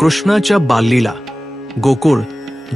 कृष्णाच्या बाललीला गोकुळ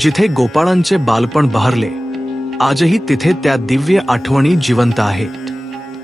जिथे गोपाळांचे बालपण बहरले आजही तिथे त्या दिव्य आठवणी जिवंत आहेत.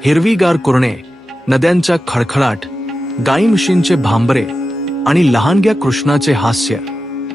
हिरवीगार कुरणे नद्यांचा खळखळाट गाई म्हशींचे भांबरे आणि लहानग्या कृष्णाचे हास्य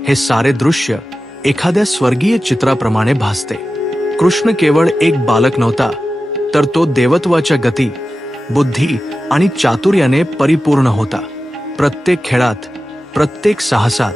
हे सारे दृश्य एखाद्या स्वर्गीय चित्राप्रमाणे भासते. कृष्ण केवळ एक बालक नव्हता तर तो देवत्वाच्या गती बुद्धी आणि चातुर्याने परिपूर्ण होता. प्रत्येक खेळात प्रत्येक साहसात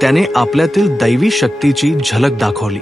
त्याने आपल्यातील दैवी शक्तीची झलक दाखवली.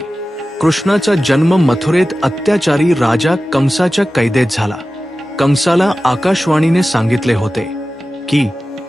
कृष्णाचा जन्म मथुरेत अत्याचारी राजा कंसाच्या कैदेत झाला. कंसाला आकाशवाणीने सांगितले होते की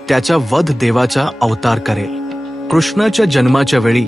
त्याचा वध देवाचा अवतार करेल. कृष्णाच्या जन्माच्या वेळी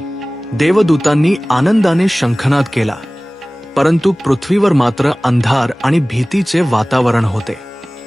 देवदूतांनी आनंदाने शंखनाद केला. परंतु पृथ्वीवर मात्र अंधार आणि भीतीचे वातावरण होते.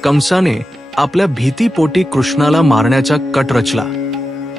कंसाने आपल्या भीतीपोटी कृष्णाला मारण्याचा कट रचला.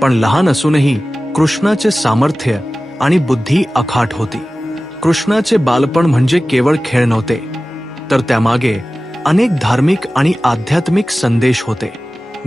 पण लहान असूनही कृष्णाचे सामर्थ्य आणि बुद्धी अखाट होती. कृष्णाचे बालपण म्हणजे केवळ खेळ नव्हते तर त्यामागे अनेक धार्मिक आणि आध्यात्मिक संदेश होते.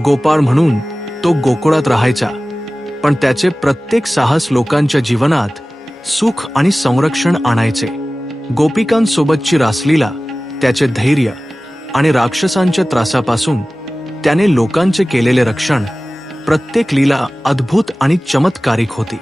गोपाळ म्हणून तो गोकुळात राहायचा पण त्याचे प्रत्येक साहस लोकांच्या जीवनात सुख आणि संरक्षण आणायचे. गोपिकांसोबतची रासलीला त्याचे धैर्य आणि राक्षसांच्या त्रासापासून त्याने लोकांचे केलेले रक्षण प्रत्येक लीला अद्भुत आणि चमत्कारिक होती.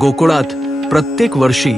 गोकुळात प्रत्येक वर्षी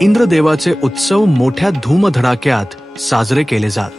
इंद्रदेवाचे उत्सव मोठ्या धूमधडाक्यात साजरे केले जात.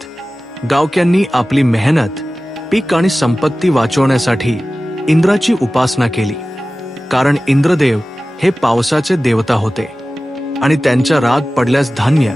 गावक्यांनी आपली मेहनत पीक आणि संपत्ती वाचवण्यासाठी इंद्राची उपासना केली. कारण इंद्रदेव हे पावसाचे देवता होते आणि त्यांच्या राग पडल्यास धान्य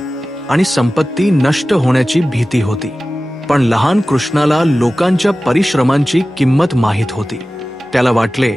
आणि संपत्ती नष्ट होण्याची भीती होती. पण लहान कृष्णाला लोकांच्या परिश्रमांची किंमत माहीत होती. त्याला वाटले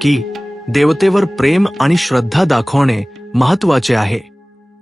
की देवतेवर प्रेम आणि श्रद्धा दाखवणे महत्त्वाचे आहे.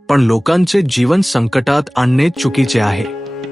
पण लोकांचे जीवन संकटात आणणे चुकीचे आहे.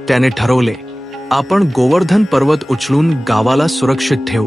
त्याने ठरवले आपण गोवर्धन पर्वत उचलून गावाला सुरक्षित ठेवू.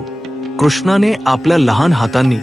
कृष्णाने आपल्या लहान हातांनी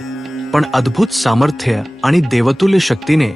पण अद्भुत सामर्थ्य आणि देवतुल्य शक्तीने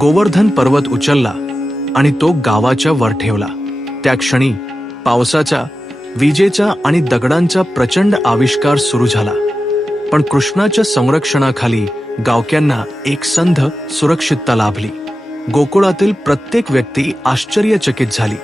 गोवर्धन पर्वत उचलला आणि तो गावाच्या वर ठेवला. त्या क्षणी पावसाचा विजेचा आणि दगडांचा प्रचंड आविष्कार सुरू झाला. पण कृष्णाच्या संरक्षणाखाली गावक्यांना एक संध सुरक्षितता लाभली. गोकुळातील प्रत्येक व्यक्ती आश्चर्यचकित झाली.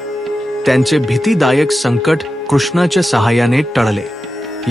त्यांचे भीतीदायक संकट कृष्णाच्या सहाय्याने टळले.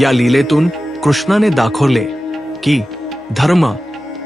या लीलेतून कृष्णाने दाखवले की धर्म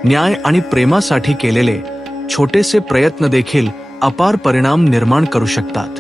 न्याय आणि प्रेमासाठी केलेले छोटेसे प्रयत्न देखील अपार परिणाम निर्माण करू शकतात.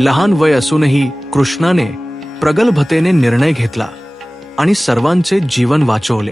लहान वय असूनही कृष्णाने प्रगल्भतेने निर्णय घेतला. आणि सर्वांचे जीवन वाचवले.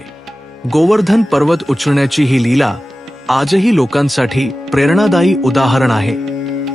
गोवर्धन पर्वत उचलण्याची ही लीला आजही लोकांसाठी प्रेरणादायी उदाहरण आहे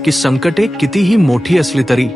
की संकटे कितीही मोठी असली तरी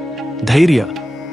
धैर्य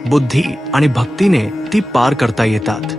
बुद्धी आणि भक्तीने ती पार करता येतात.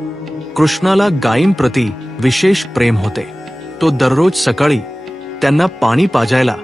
कृष्णाला गायींप्रती विशेष प्रेम होते. तो दररोज सकाळी त्यांना पाणी पाजायला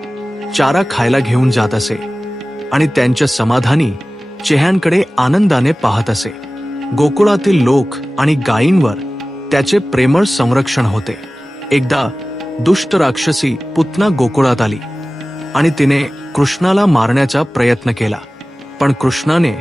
चारा खायला घेऊन जात असे आणि त्यांच्या समाधानी चेह्यांकडे आनंदाने पाहत असे. गोकुळातील लोक आणि गायींवर त्याचे प्रेमळ संरक्षण होते. एकदा दुष्ट राक्षसी पुतना गोकुळात आली आणि तिने कृष्णाला मारण्याचा प्रयत्न केला. पण कृष्णाने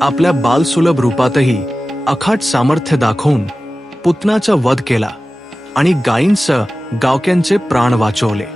आपल्या बालसुलभ रूपातही अखाट सामर्थ्य दाखवून पुतनाचा वध केला आणि गायींसह गावक्यांचे प्राण वाचवले.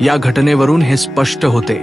या घटनेवरून हे स्पष्ट होते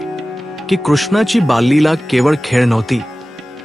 की कृष्णाची बाललीला केवळ खेळ नव्हती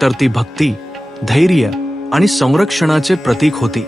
तर ती भक्ती धैर्य आणि संरक्षणाचे प्रतीक होती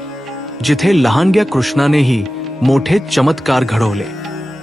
जिथे लहानग्या कृष्णानेही मोठे चमत्कार घडवले.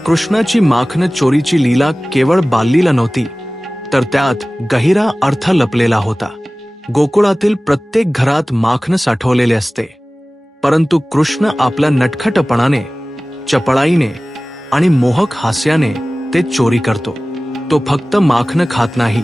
कृष्णाची माखन चोरीची लीला केवळ बाललीला नव्हती तर त्यात गहिरा अर्थ लपलेला होता. गोकुळातील प्रत्येक घरात माखन साठवलेले असते परंतु कृष्ण आपल्या नटखटपणाने चपळाईने आणि मोहक हास्याने ते चोरी करतो. तो फक्त माखन खात नाही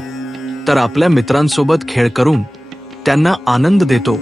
तर आपल्या मित्रांसोबत खेळ करून त्यांना आनंद देतो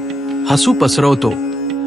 हसू पसरवतो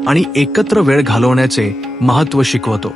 आणि एकत्र वेळ घालवण्याचे महत्त्व शिकवतो.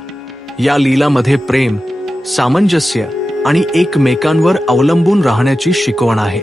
या लीलामध्ये प्रेम सामंजस्य आणि एकमेकांवर अवलंबून राहण्याची शिकवण आहे.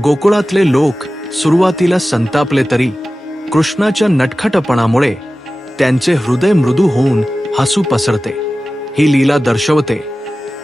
गोकुळातले लोक सुरुवातीला संतापले तरी कृष्णाच्या नटखटपणामुळे त्यांचे हृदय मृदू होऊन हसू पसरते. ही लीला दर्शवते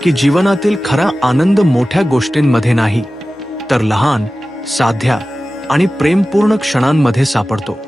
की जीवनातील खरा आनंद मोठ्या गोष्टींमध्ये नाही तर लहान साध्या आणि प्रेमपूर्ण क्षणांमध्ये सापडतो.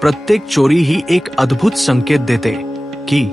प्रत्येक चोरी ही एक अद्भुत संकेत देते की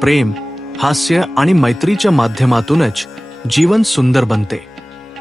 प्रेम हास्य आणि मैत्रीच्या माध्यमातूनच जीवन सुंदर बनते.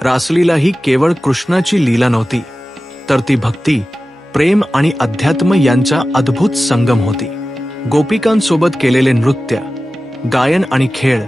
रासलीला ही केवळ कृष्णाची लीला नव्हती तर ती भक्ती प्रेम आणि अध्यात्म यांचा अद्भुत संगम होती. गोपिकांसोबत केलेले नृत्य गायन आणि खेळ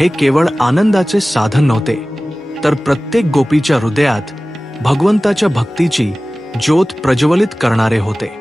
हे केवळ आनंदाचे साधन नव्हते तर प्रत्येक गोपीच्या हृदयात भगवंताच्या भक्तीची ज्योत प्रज्वलित करणारे होते.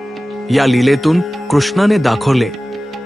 या लीलेतून कृष्णाने दाखवले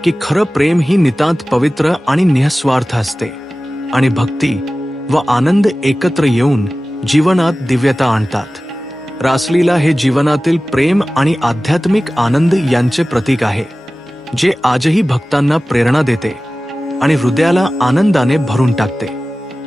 की खरं प्रेम ही नितांत पवित्र आणि निःस्वार्थ असते. आणि भक्ती व आनंद एकत्र येऊन जीवनात दिव्यता आणतात. रासलीला हे जीवनातील प्रेम आणि आध्यात्मिक आनंद यांचे प्रतीक आहे जे आजही भक्तांना प्रेरणा देते आणि हृदयाला आनंदाने भरून टाकते.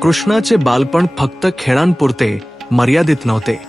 कृष्णाचे बालपण फक्त खेळांपुरते मर्यादित नव्हते.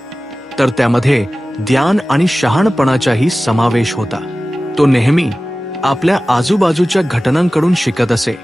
तर त्यामध्ये ध्यान आणि शहाणपणाचाही समावेश होता. तो नेहमी आपल्या आजूबाजूच्या घटनांकडून शिकत असे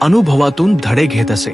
अनुभवातून धडे घेत असे.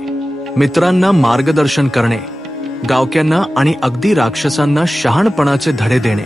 मित्रांना मार्गदर्शन करणे गावक्यांना आणि अगदी राक्षसांना शहाणपणाचे धडे देणे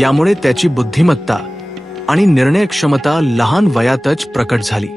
यामुळे त्याची बुद्धिमत्ता आणि निर्णय क्षमता लहान वयातच प्रकट झाली.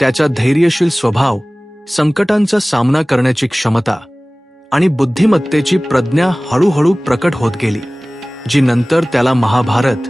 त्याचा धैर्यशील स्वभाव संकटांचा सामना करण्याची क्षमता आणि बुद्धिमत्तेची प्रज्ञा हळूहळू प्रकट होत गेली. जी नंतर त्याला महाभारत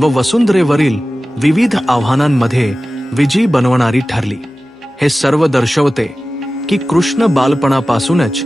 व वसुंधरेवरील विविध आव्हानांमध्ये विजयी बनवणारी ठरली. हे सर्व दर्शवते की कृष्ण बालपणापासूनच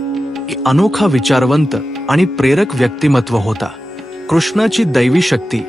अनोखा विचारवंत आणि प्रेरक व्यक्तिमत्व होता. कृष्णाची दैवी शक्ती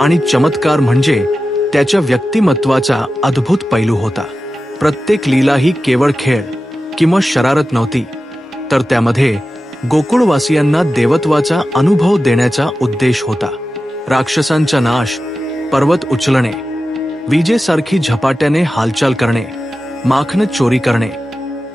आणि चमत्कार म्हणजे त्याच्या व्यक्तिमत्वाचा अद्भुत पैलू होता. प्रत्येक लीला ही केवळ खेळ किंवा शरारत नव्हती तर त्यामध्ये गोकुळवासियांना देवत्वाचा अनुभव देण्याचा उद्देश होता. राक्षसांचा नाश पर्वत उचलणे विजेसारखी झपाट्याने हालचाल करणे माखण चोरी करणे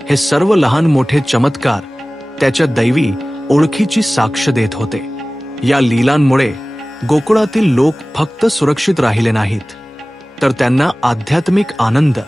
हे सर्व लहान मोठे चमत्कार त्याच्या दैवी ओळखीची साक्ष देत होते. या लीलांमुळे गोकुळातील लोक फक्त सुरक्षित राहिले नाहीत. तर त्यांना आध्यात्मिक आनंद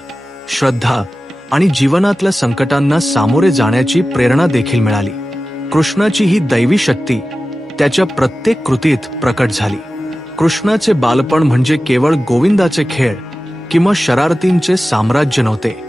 श्रद्धा आणि जीवनातल्या संकटांना सामोरे जाण्याची प्रेरणा देखील मिळाली. कृष्णाची ही दैवी शक्ती त्याच्या प्रत्येक कृतीत प्रकट झाली. कृष्णाचे बालपण म्हणजे केवळ गोविंदाचे खेळ किंवा शरारतींचे साम्राज्य नव्हते.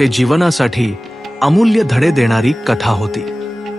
ते जीवनासाठी अमूल्य धडे देणारी कथा होती.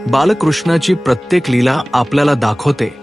बालकृष्णाची प्रत्येक लीला आपल्याला दाखवते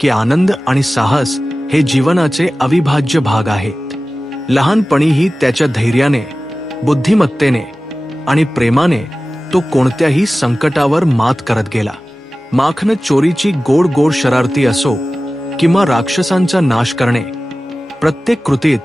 की आनंद आणि साहस हे जीवनाचे अविभाज्य भाग आहेत. लहानपणीही त्याच्या धैर्याने बुद्धिमत्तेने आणि प्रेमाने तो कोणत्याही संकटावर मात करत गेला. माखन चोरीची गोड गोड शरारती असो किंवा राक्षसांचा नाश करणे प्रत्येक कृतीत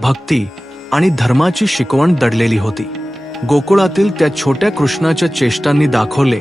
भक्ती आणि धर्माची शिकवण दडलेली होती. गोकुळातील त्या छोट्या कृष्णाच्या चेष्टांनी दाखवले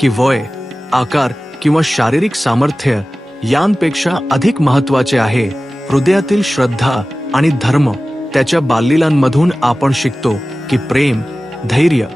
की वय आकार किंवा शारीरिक सामर्थ्य यांपेक्षा अधिक महत्त्वाचे आहे. हृदयातील श्रद्धा आणि धर्म त्याच्या बाललीलांमधून आपण शिकतो की प्रेम धैर्य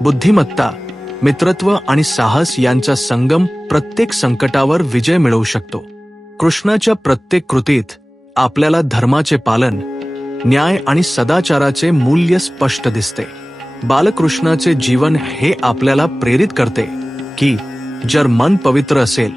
बुद्धिमत्ता मित्रत्व आणि साहस यांचा संगम प्रत्येक संकटावर विजय मिळवू शकतो. कृष्णाच्या प्रत्येक कृतीत आपल्याला धर्माचे पालन न्याय आणि सदाचाराचे मूल्य स्पष्ट दिसते. बालकृष्णाचे जीवन हे आपल्याला प्रेरित करते की जर मन पवित्र असेल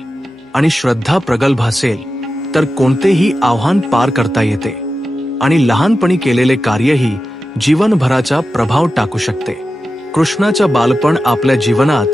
आणि श्रद्धा प्रगल्भ असेल तर कोणतेही आव्हान पार करता येते आणि लहानपणी केलेले कार्यही जीवनभराचा प्रभाव टाकू शकते. कृष्णाचं बालपण आपल्या जीवनात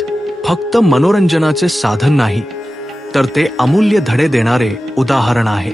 फक्त मनोरंजनाचे साधन नाही तर ते अमूल्य धडे देणारे उदाहरण आहे.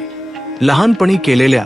लहानपणी केलेल्या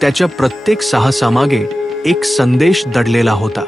त्याच्या प्रत्येक साहसामागे एक संदेश दडलेला होता.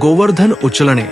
गोवर्धन उचलणे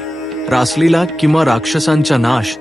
रासलीला किंवा राक्षसांचा नाश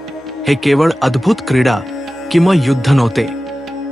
हे केवळ अद्भुत क्रीडा किंवा युद्ध नव्हते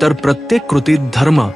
तर प्रत्येक कृतीत धर्म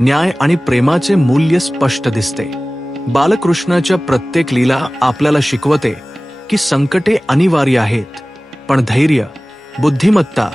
न्याय आणि प्रेमाचे मूल्य स्पष्ट दिसते. बालकृष्णाच्या प्रत्येक लीला आपल्याला शिकवते की संकटे अनिवार्य आहेत पण धैर्य बुद्धिमत्ता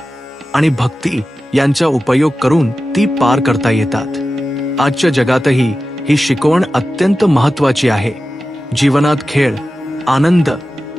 आणि भक्ती यांचा उपयोग करून ती पार करता येतात. आजच्या जगातही ही शिकवण अत्यंत महत्वाची आहे. जीवनात खेळ आनंद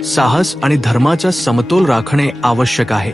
साहस आणि धर्माचा समतोल राखणे आवश्यक आहे.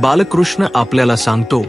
बालकृष्ण आपल्याला सांगतो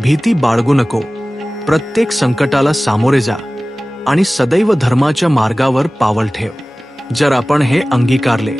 भीती बाळगू नको. प्रत्येक संकटाला सामोरे जा. आणि सदैव धर्माच्या मार्गावर पावल ठेव. जर आपण हे अंगीकारले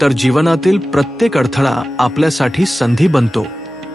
तर जीवनातील प्रत्येक अडथळा आपल्यासाठी संधी बनतो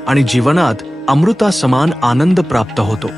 आणि जीवनात अमृतासमान आनंद प्राप्त होतो.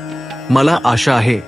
मला आशा आहे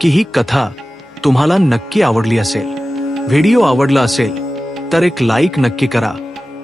की ही कथा तुम्हाला नक्की आवडली असेल. व्हिडिओ आवडला असेल तर एक लाईक नक्की करा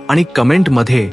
आणि कमेंटमध्ये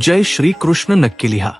जय श्री कृष्ण नक्की लिहा.